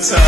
time.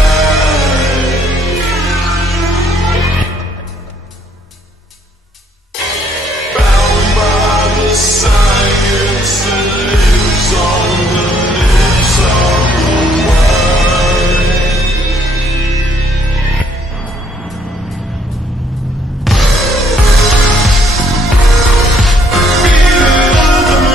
Bound by the sun.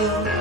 you.